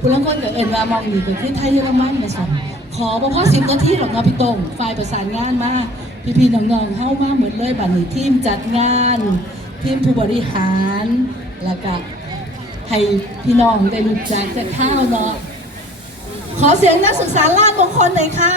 คุณลังคนกับเอิญว่ามองนี่ก็คือไทยเยอรมันมาสั่นขอบ่พอสิบนาทีหรอกเนาะพี่ตรงฝ่ายประสานงานมาพี่ๆน้องๆเข้ามาเหมือนเลยบัดนี้ทีมจัดงาน ทีมผู้บริหารแล้วก็ให้พี่น้องได้รู้จักจะข้าวเนาะขอเสียงนักศึกษาลาดมงคลหน่อยค่ะ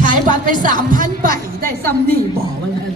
ขายบัตรไปสามพันใบได้ซัมนี่บอกว่างั้น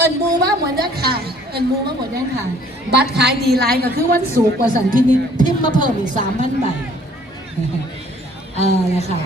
เอินบูมาหมดยังค่ะ เอินบูมาหมดยังค่ะ บัตรขายดีไลน์ก็คือวันศุกร์วันสันพินิพิมพ์มาเพิ่มอีกสามพันใบเออนะคะ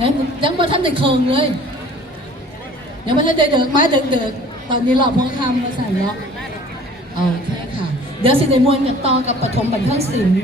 ยังยังมาท่านได้เคิงเลยยังไม่ทันได้เดิกมาเดิกเดิกตอนนี้รอบหัวค่ำมาใส่เนาะโอเคค่ะ เดี๋ยวสิได้มวนกันต่อกับปฐมบันเทิงศิลป์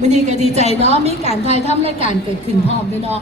วันนี้ก็ดีใจเนาะมีการถ่ายทำรายการเกิดขึ้นพร้อมด้วยเนาะ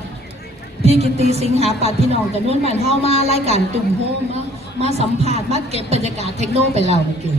พี่กิตติสิงหาปัดพี่น้องกันนวนบ้านเฮามารายการตุ่มโฮมมามาสัมผัสมาเก็บบรรยากาศเทคโนไปเราเมื่อกี้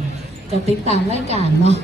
จะติดตามรายการเนาะ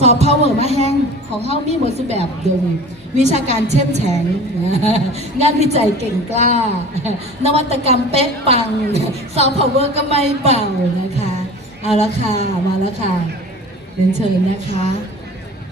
สอบพาวเวอร์มาแห้งของเฮามีหมดสแบบเดิมวิชาการเข้มแข็งงานวิจัยเก่งกล้า นวัตกรรมเป๊ะปังสอบพาวเวอร์ก็ไม่เบานะคะเอาละค่ะมาแล้วค่ะเรียนเชิญนะคะ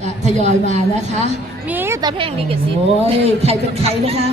อะทยอยมานะคะ มีแต่เพลงลิขสิทธิ์โอ้ยใครเป็นใครนะคะ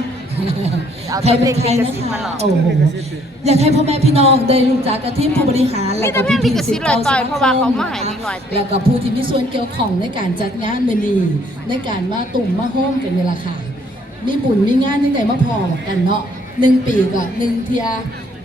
เอาใครเป็นใครเพลงลินะขสิทธิ์คะมาหรอโอ้โหอยากให้พ่อแม่พี่น้องได้รู้จักกับทีมผู้บริหารมีและแต่กับเพลงลิพี่ขๆสิสิททธิ์ธิ์เลยเก่าต่อยสเพราะมาว่าคเขามมาให้เด็กน้อยเต้นแล้วกับผู้ที่มีส่วนเกี่ยวข้องในการจัดงานมือนีในการมาตุ่มมาโฮมกันนี่แหละค่ะมีบุญมีงานยังไงมาพอกันเนาะหนึ่งปีก็หนึ่งเทีย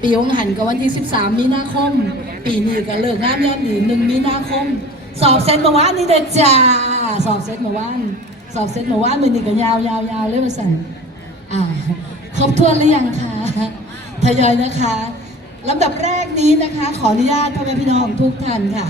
ปีวงหันก็วันที่ 13 มีนาคม ปีนี้ก็เลิกงานยามดีหนึ่งมีนาคม สอบเสร็จเมื่อวานนี่เด้อจ้าสอบเสร็จเมื่อวานสอบเสร็จเมื่อวานมือนี้ก็ยาวยาวยาวเลยมาสั่น อ่าครบถ้วนหรือยังคะทยอยนะคะลำดับแรกนี้นะคะ ขออนุญาตพ่อแม่พี่น้องทุกท่านค่ะ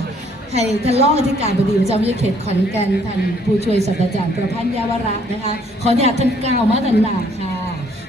ให้ท่านรองอธิการบดีประจำวิทยาเขตขอนแก่นท่านผู้ช่วยศาสตราจารย์ประพันธ์ยาวระนะคะ ขออนุญาตท่านกล่าวมาดันหนาค่ะ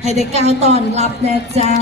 ให้ได้กล่าวตอนรับแน่จ้า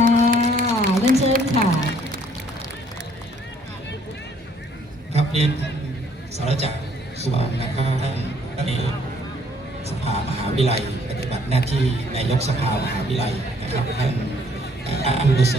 เรียนเชิญค่ะ ครับเรียนท่านสาราจักรสุวรรณนะครับท่านนาย ภามหาวิทยาลยปฏิบัติหน้าที่นายกสภามหาวิทยาลยนะครับท่านอาวุโส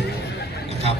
นะครับ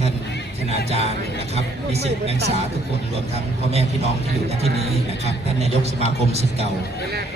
ท่านคณาจารย์นะครับนิสิตนักศึกษาทุกคนรวมทั้งพ่อแม่พี่น้องที่อยู่ณที่นี้นะครับ ท่านนายกสมาคมศิษย์เก่า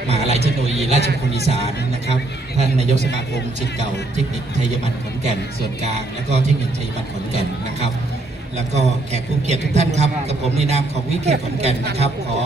มหาลัยเทคโนโลยีราชมงคลอีสานนะครับ ท่านนายกสมาคมศิษย์เก่าเทคนิคไทยมันขอนแก่นส่วนกลาง และก็เทคนิคไทยมันขอนแก่นนะครับ แล้วก็แขกผู้เกียรติทุกท่านครับกับผมในนามของวิเขตขอนแก่นนะครับ ขอ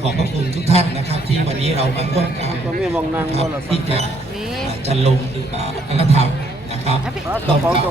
ขอบพระคุณทุกท่านนะครับ ที่วันนี้เรามาร่วมกันก็มีมองนั่งครับบ่ล่ะที่จะนี่อ่าจะลงหรืออ่าวัฒนธรรมนะครับเอาพี่ร่วมกับ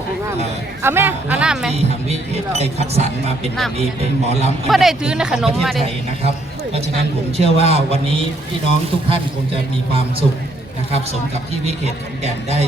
เอาแม่เอาน้ำไหมที่ทางวิเขตได้คัดสรรมาเป็นอย่างดีเป็นหมอลำบ่ได้ถือในขนมมาดิประเทศไทยนะครับ เพราะฉะนั้นผมเชื่อว่าวันนี้พี่น้องทุกท่านคงจะมีความสุขนะครับ สมกับที่วิเขตขอนแก่นได้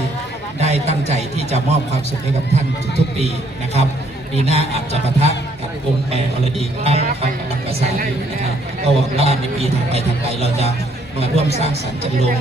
ได้ตั้งใจที่จะมอบความสุขให้กับท่านทุกๆปีนะครับปีหน้าอาจจะปะทะกับองค์แปรอรดีได้ครับกำลังประสานนะครับก็หวังว่าในปีถัดไปถัดไปเราจะมาร่วมสร้างสรรค์จำลอง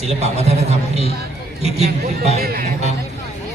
ศิลปะวัฒนธรรมให้ยิ่งยิ่งขึ้นไปนะครับ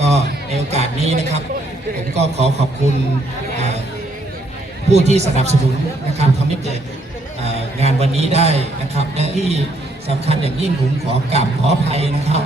ก็ในโอกาสนี้นะครับ ผมก็ขอขอบคุณผู้ที่สนับสนุนนะครับทำให้เกิดงานวันนี้ได้นะครับ และที่สำคัญอย่างยิ่งผมขอกราบขออภัยนะครับ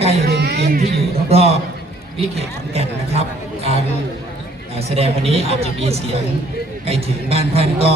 ใกล้เรือนเคียงที่อยู่รอบๆวิเขตขอนแก่นนะครับ การแสดงวันนี้อาจจะมีเสียงไปถึงบ้านท่านก็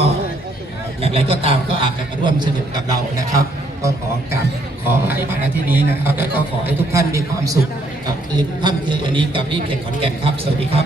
อย่างไรก็ตามก็อาจจะมาร่วมสนุกกับเรานะครับ ก็ขอกราบขอให้มาณที่นี้นะครับ และก็ขอให้ทุกท่านมีความสุขกับคืนท่านคืนวันนี้กับวิเขตขอนแก่นครับ สวัสดีครับ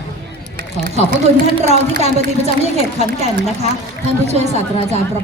ขอขอบพระคุณท่านรองที่การบดีประจำวิเขตขอนแก่นนะคะ ท่านผู้ช่วยศาสตราจารย์ประ